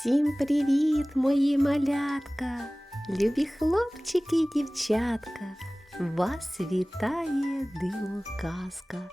Всім привіт, мої малятка, любі хлопчики і дівчатка. Вас вітає диво казка.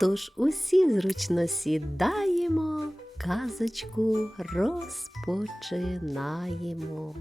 Тож усі зручно сідаємо, казочку розпочинаємо.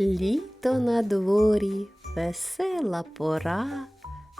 Літо на дворі, весела пора,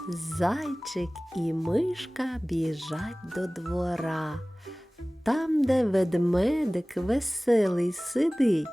зайчик і мишка біжать до двора. Там, де ведмедик веселий сидить,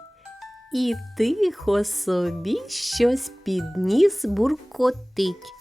і тихо собі щось підніс буркотить.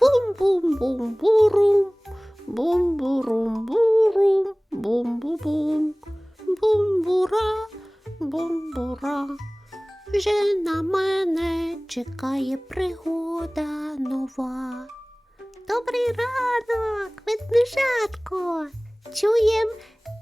Бум-бум-бум-бурум, бум-бурум-бурум, бум-бу-бум, бум-бура, бум-бура. Вже на мене чекає пригода нова. Добрий ранок, ведмежатко. Чуєм,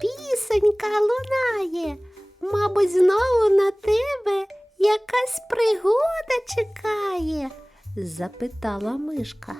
пісенька лунає. Мабуть, знову на тебе якась пригода чекає? запитала мишка.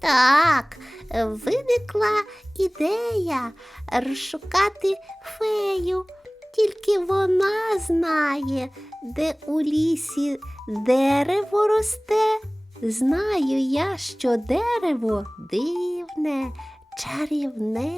Так, виникла ідея розшукати фею, тільки вона знає, де у лісі дерево росте. Знаю я, що дерево дивне, чарівне,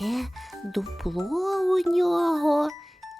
є дупло у нього,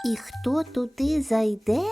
і хто туди зайде,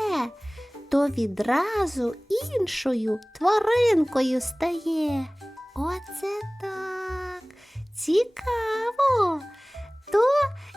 то відразу іншою тваринкою стає. Оце так. Цікаво. То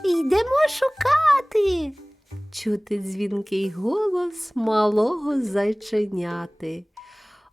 йдемо шукати. Чути дзвінкий голос малого зайченяти.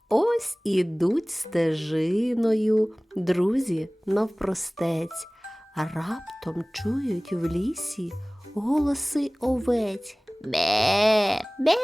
Ось ідуть стежиною, друзі навпростець, раптом чують в лісі голоси овець. Бе, бе,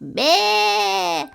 бе.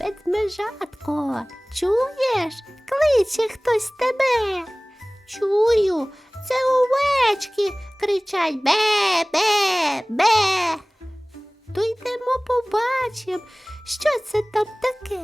Ведмежатко, чуєш? Кличе хтось тебе. Чую, це овечки кричать бе, бе, бе. То йдемо побачимо, що це там таке.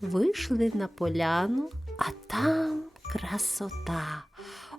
Вийшли на поляну, а там красота.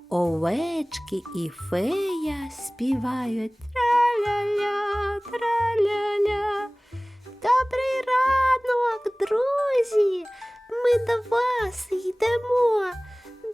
Овечки і фея співають траля-ля, траля-ля. Добрий ранок, друзі. Ми до вас йдемо.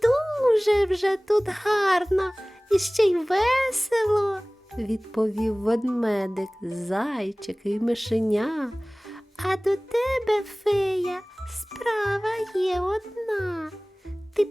Дуже вже тут гарно і ще й весело, відповів ведмедик, зайчик і мишеня. А до тебе, фея, справа є одна.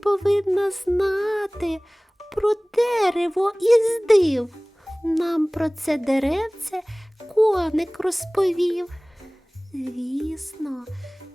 Ти повинна знати про дерево із див. Нам про це деревце коник розповів. Звісно,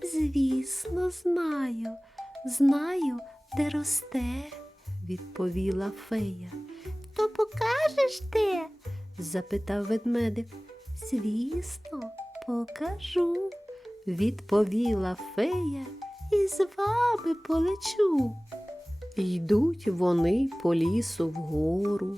звісно, знаю. Знаю, де росте, відповіла фея. То покажеш де? запитав ведмедик. Звісно, покажу, відповіла фея і з вами полечу. Йдуть вони по лісу вгору,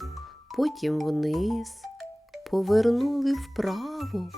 потім вниз, повернули вправо,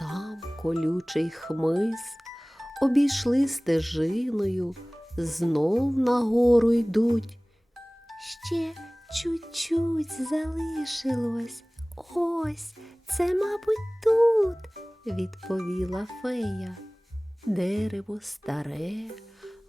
там колючий хмиз, обійшли стежиною, знов нагору йдуть. Ще чуть-чуть залишилось. Ось це, мабуть, тут, відповіла фея. Дерево старе,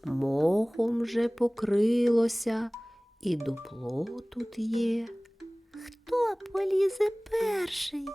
мохом вже покрилося, і дупло тут є. Хто полізе перший?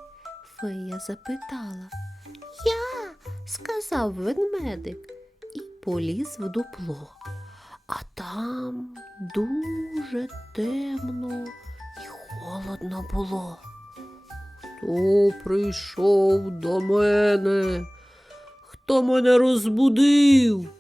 Фея запитала. Я, сказав ведмедик, і поліз в дупло. А там дуже темно і холодно було. Хто прийшов до мене? Хто мене розбудив?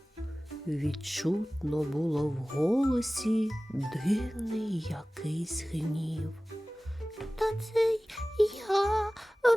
Відчутно було в голосі дивний якийсь гнів. Та це я,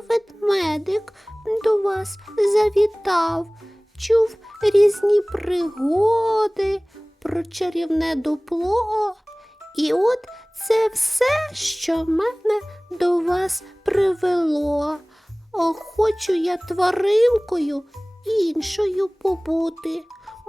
ведмедик, до вас завітав, чув різні пригоди про чарівне дупло. І от це все, що мене до вас привело. О, хочу я тваринкою іншою побути.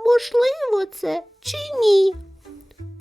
Можливо, це чи ні?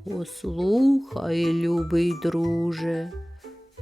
Послухай, любий друже,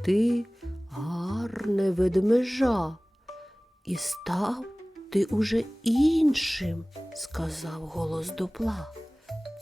ти гарне ведмежа. І став ти уже іншим, сказав голос дупла.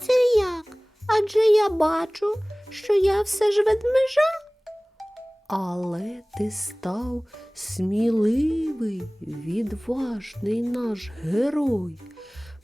Це як? Адже я бачу, що я все ж ведмежа. Але ти став сміливий, відважний наш герой,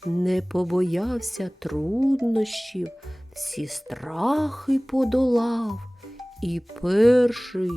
не побоявся труднощів, всі страхи подолав, і перший,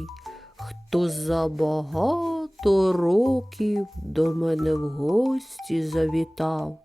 хто за багато років до мене в гості завітав.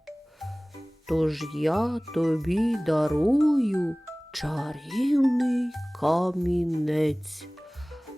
Тож я тобі дарую чарівний камінець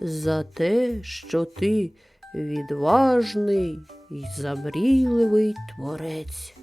за те, що ти відважний і замрійливий творець.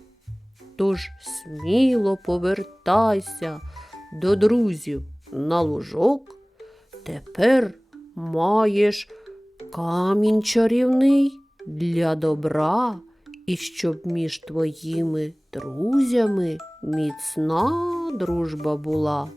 Тож сміло повертайся до друзів на лужок, тепер маєш камінь чарівний для добра, і щоб між твоїми друзями міцна дружба була.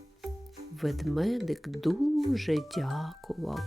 Ведмедик дуже дякував,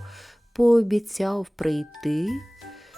пообіцяв прийти,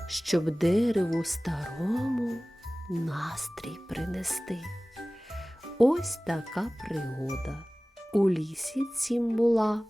щоб дереву старому настрій принести. Ось така пригода у лісі цім була.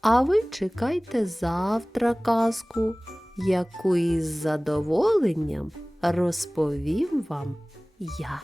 А ви чекайте завтра казку, яку із задоволенням розповім вам я.